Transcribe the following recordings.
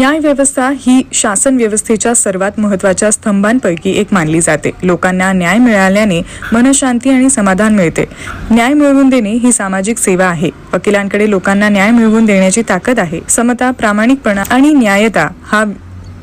न्यायव्यवस्था ही शासन व्यवस्थेच्या सर्वात महत्त्वाच्या स्तंभांपैकी एक मानली जाते. लोकांना न्याय मिळाल्याने मनशांती आणि समाधान मिळते. न्याय मिळवून देणे ही सामाजिक सेवा आहे. वकिलांकडे लोकांना न्याय मिळवून देण्याची ताकद आहे. समता प्रामाणिकपणा आणि न्यायता हा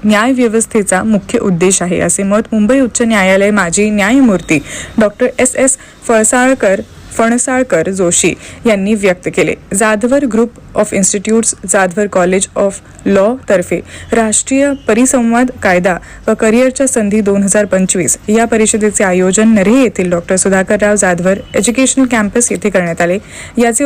न्याय व्यवस्थेचा मुख्य उद्देश आहे असे मत मुंबई उच्च न्यायालय माजी न्यायमूर्ती डॉक्टर एस एस फळसाळकर फणसाळकर जोशी यांनी व्यक्त केले. Jadhavar group of institutes Jadhavar college of law तर्फे राष्ट्रीय परिसंवाद कायदा व करिअरच्या संधी दोन हजार पंचवीस या परिषदेचे आयोजन नरे येथील doctor Sudhakarrao Jadhavar educational campus येथे करण्यात आले. याचे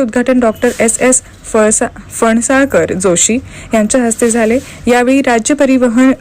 उद्घाटन डॉक्टर एस. एस. फळसा फणसाळकर जोशी यांच्या हस्ते झाले. यावेळी राज्य परिवहन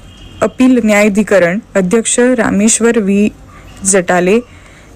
अपील न्यायाधिकरण अध्यक्ष रामेश्वर व्ही. जटाले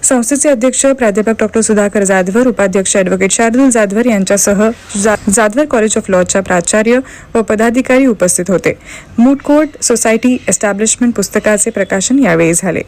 संस्थेचे अध्यक्ष प्राध्यापक डॉक्टर सुधाकर जाधवर उपाध्यक्ष ॲडव्होकेट शार्दुल जाधवर यांच्यासह जा- जाधवर कॉलेज ऑफ लॉच्या प्राचार्य व पदाधिकारी उपस्थित होते. मूड कोर्ट सोसायटी एस्टॅब्लिशमेंट पुस्तकाचे प्रकाशन यावेळी झाले.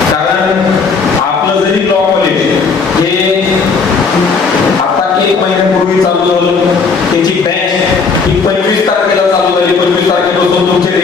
आपलं जरी लॉ कॉलेज हे आता एक महिन्यापूर्वी चालू झालं त्याची बॅच ही पंचवीस तारखेला चालू झाली. पंचवीस तारखेपासून तुमचे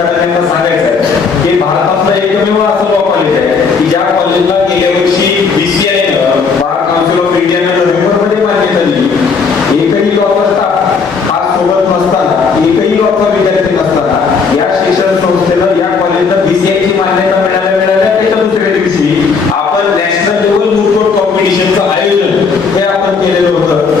आपण नॅशनल लेवल मूलकोट कॉम्पिटिशनचं आयोजन हे आपण केलेलं होतं.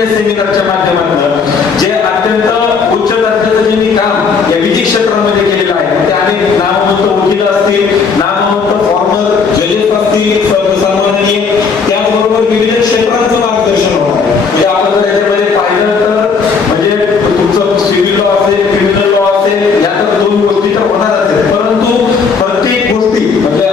दोन सेमिनारच्या माध्यमातून जे अत्यंत उच्च दर्जाचं जे मी काम या विधी क्षेत्रामध्ये केलेलं आहे ते आम्ही नामवंत वकील असतील नामवंत फॉर्मर जजेस असतील स- सन्माननीय त्याचबरोबर विविध क्षेत्रांचं मार्गदर्शन होत आहे. म्हणजे आपण जर याच्यामध्ये पाहिलं तर म्हणजे तुमचं सिव्हिल लॉ असेल क्रिमिनल लॉ असेल या तर दोन गोष्टी तर होणार असेल परंतु प्रत्येक गोष्टी म्हणजे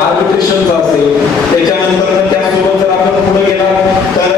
आर्बिट्रेशनचं असेल त्याच्यानंतर त्यासोबत जर आपण पुढे गेला तर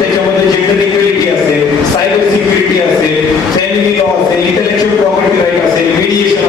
त्याच्यामध्ये जेंडर इक्वेलिटी असेल सायबर सिक्युरिटी असेल फॅमिली लॉ असेल इंटेलेक्च्युअल प्रॉपर्टी राईट असेल मीडिएशन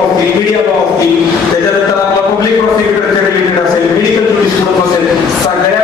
असेल लेबर लॉ असतील मीडिया लॉ असतील त्याच्यानंतर आपला पब्लिक प्रॉसिक्युटरच्या रिलेटेड असेल मेडिकल ज्युडिस्प्रुडन्स असेल सगळ्या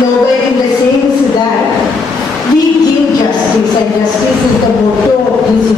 Nobel in the sense that we give justice and justice is the motto of this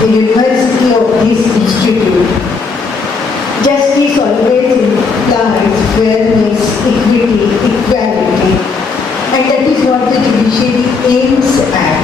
university of this institute. Justice always implies fairness, equity, equality and that is what the judiciary aims at.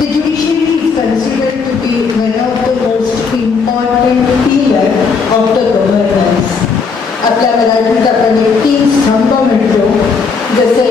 The judiciary is considered to be one of the most important pillars of the governance. आपल्या मराठीत आपण एक तीन जसे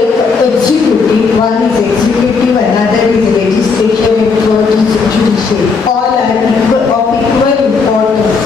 executive one is executive another is legislation and third is judiciary. All are equal, of equal importance.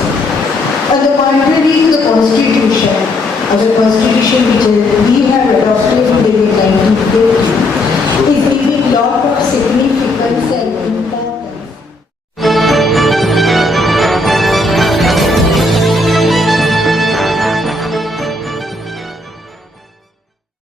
On the contrary to the constitution, our constitution which we have